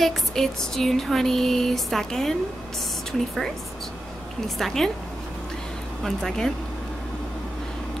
Lakes. It's June 22nd, 21st, 22nd. One second.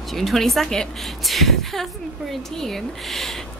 June 22nd, 2014.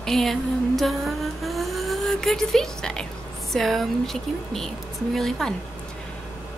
And uh, go to the beach today. So I'm gonna take you with me. It's gonna be really fun.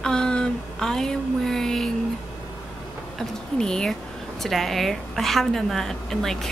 Um, I am wearing a bikini today. I haven't done that in like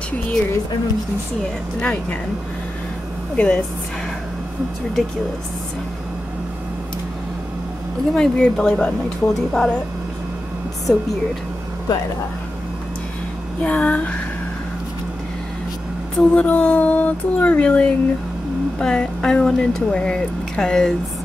two years. I don't know if you can see it, but now you can. Look at this. It's ridiculous. Look at my weird belly button. I told you about it. It's so weird. But, uh, yeah. It's a little, it's a little revealing, but I wanted to wear it because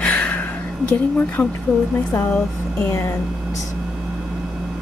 I'm getting more comfortable with myself and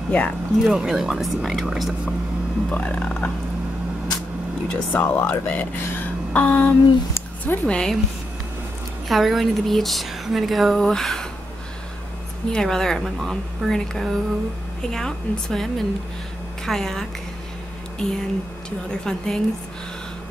yeah, you don't really want to see my torso, but uh, you just saw a lot of it. Um, so anyway, yeah, we're going to the beach. We're gonna go me, my brother, and my mom. We're gonna go hang out and swim and kayak and do other fun things.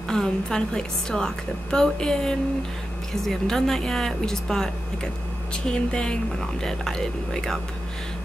Um, found a place to lock the boat in because we haven't done that yet. We just bought like a chain thing. My mom did. I didn't wake up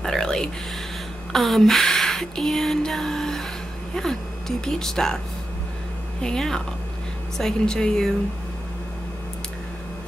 that early. Um, and uh, yeah, do beach stuff, hang out. So I can show you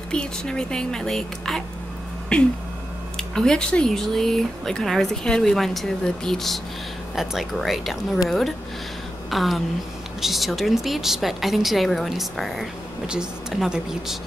the beach and everything, my lake. I we actually usually like when I was a kid, we went to the beach that's like right down the road, um, which is Children's Beach. But I think today we're going to Spur, which is another beach.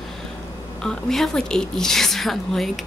Uh, we have like eight beaches around the lake.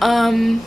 Um,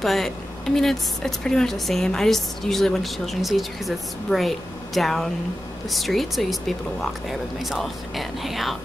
but I mean, it's it's pretty much the same. I just usually went to Children's Beach because it's right down the street, so I used to be able to walk there with myself and hang out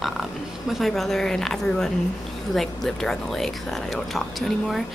um, with my brother and everyone who like lived around the lake that I don't talk to anymore.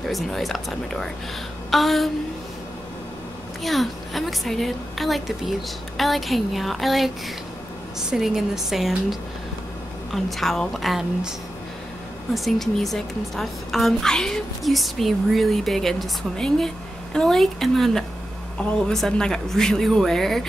There was a noise outside my door. Um, yeah, I'm excited. I like the beach. I like hanging out. I like sitting in the sand on a towel and listening to music and stuff. Um, I used to be really big into swimming in the lake and then all of a sudden I got really aware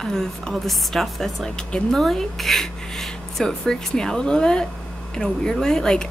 of all the stuff that's like in the lake. so it freaks me out a little bit in a weird way. Like,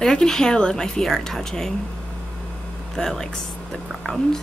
like I can handle if my feet aren't touching the like the ground.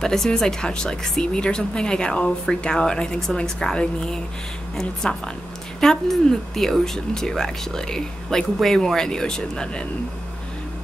But as soon as I touch like seaweed or something, I get all freaked out and I think something's grabbing me and it's not fun. It happens in the ocean too, actually. Like way more in the ocean than in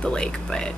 the lake, but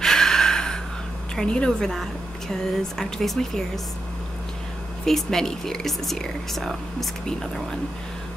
trying to get over that because I have to face my fears. Faced many fears this year, so this could be another one.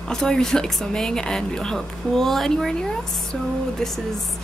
Also, I really like swimming and we don't have a pool anywhere near us, so this is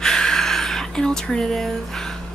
an alternative.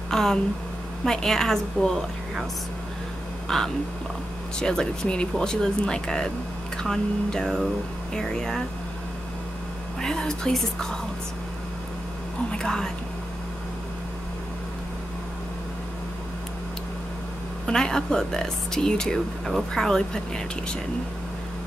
Um, my aunt has a pool at her house. Um, well, she has like a community pool. She lives in like a condo area. What are those places called? Oh my god. When I upload this to YouTube, I will probably put an annotation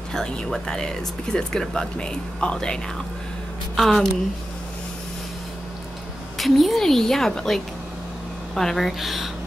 telling you what that is because it's gonna bug me all day now. Um, community, yeah, but like, whatever.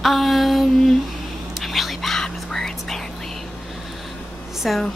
Um, I'm really bad with words apparently. So,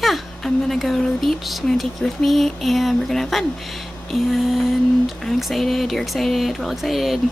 yeah, I'm gonna go to the beach. I'm gonna take you with me and we're gonna have fun. And I'm excited, you're excited, we're all excited.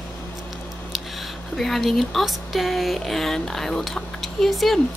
Hope you're having an awesome day and I will talk to you soon.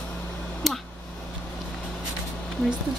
Mwah. Where's the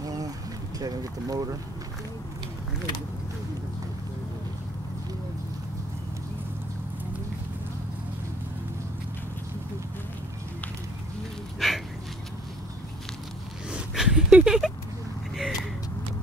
Uh, okay, gonna get the motor.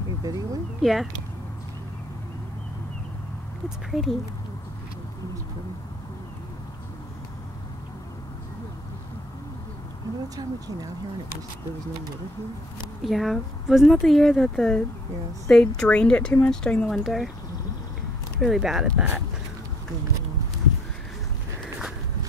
you videoing? Yeah. It's pretty. That's. Remember the time we came out here and it was there was no water here? Yeah. Wasn't that the year that the Yes. they drained it too much during the winter? Mm-hmm. Really bad at that.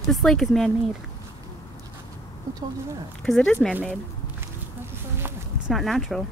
This lake is man-made. Who told you that? Because it is man-made. How'd you find that? It's not natural.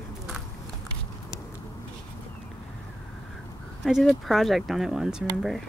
I did a project on it once, remember?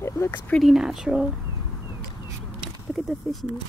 It looks pretty natural. Look at the fishies.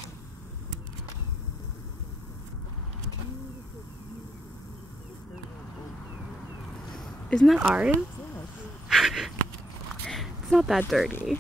Isn't that ours? it's not that dirty.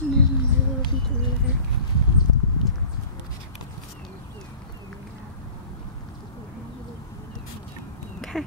And there's another little beach over there. Okay.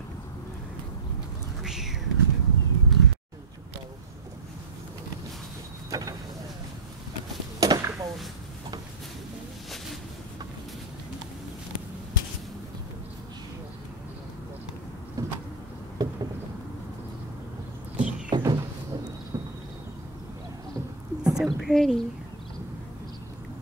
It's so pretty.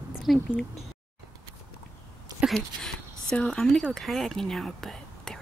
It's my beach. Okay, so I'm gonna go kayaking now, but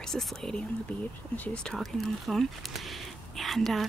was this lady on the beach and she was talking on the phone and uh,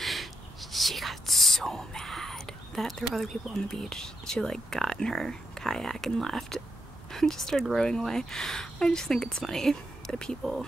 she got so mad that there were other people on the beach. She like got in her kayak and left and just started rowing away. I just think it's funny that people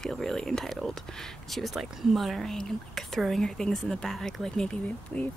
feel really entitled. She was like muttering and like throwing her things in the bag like maybe we'd leave.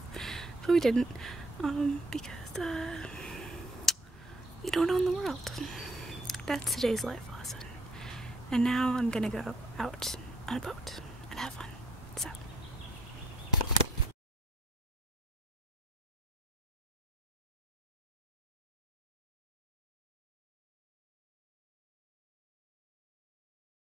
But we didn't um, because uh, you don't own the world. That's today's life lesson. And now I'm gonna go out on a boat and have fun. So.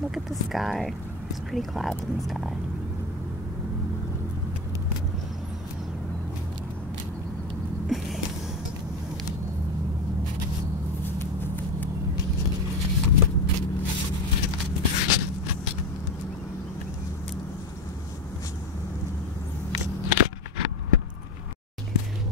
Look at the sky. Pretty clouds in the sky.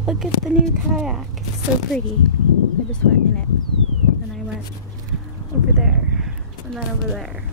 Look at the new kayak. It's so pretty. I just went in it. And I went over there. And then over there.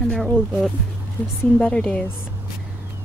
And our old boat. We've seen better days.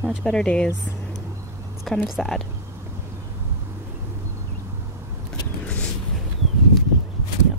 Much better days. It's kind of sad. Yep.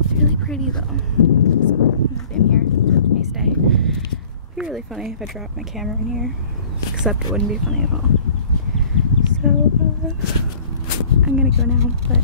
It's really pretty though. So, been here. Nice day. It'd be really funny if I dropped my camera in here. Except it wouldn't be funny at all. So, uh, I'm gonna go now, but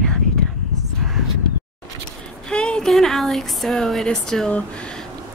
I love you tons. Again, Alex. So it is still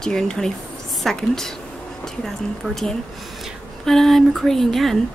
June 22nd, 2014. But I'm recording again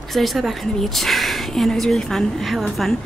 because I just got back from the beach and it was really fun. I had a lot of fun.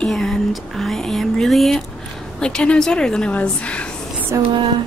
And I am really like 10 times better than I was. So, uh,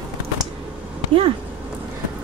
yeah.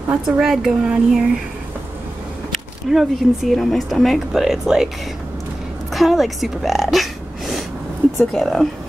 Lots of red going on here. I don't know if you can see it on my stomach, but it's like, it's kind of like super bad. it's okay though.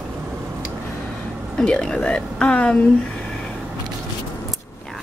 I'm dealing with it. Um, yeah.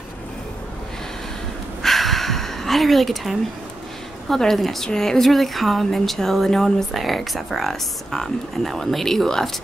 I had a really good time. A lot better than yesterday. It was really calm and chill and no one was there except for us um, and that one lady who left.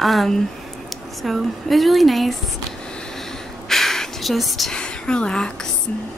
Um, so it was really nice to just relax and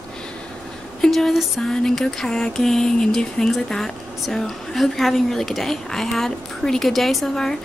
enjoy the sun and go kayaking and do things like that. So I hope you're having a really good day. I had a pretty good day so far.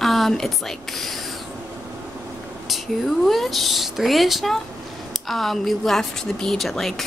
Um, it's like two-ish, three-ish now. Um, we left the beach at like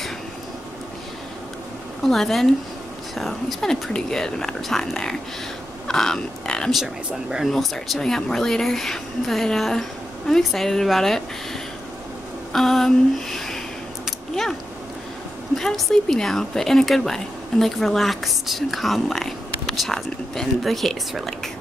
11, so we spent a pretty good amount of time there. Um, and I'm sure my sunburn will start showing up more later, but uh, I'm excited about it. Um, yeah, I'm kind of sleepy now, but in a good way, in like relaxed, calm way, which hasn't been the case for like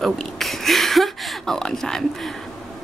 a week, a long time.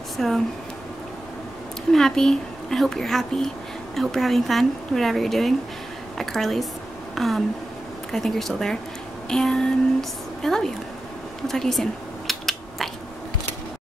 So I'm happy. I hope you're happy. I hope you're having fun, whatever you're doing at Carly's. Um, I think you're still there. And I love you. I'll talk to you soon.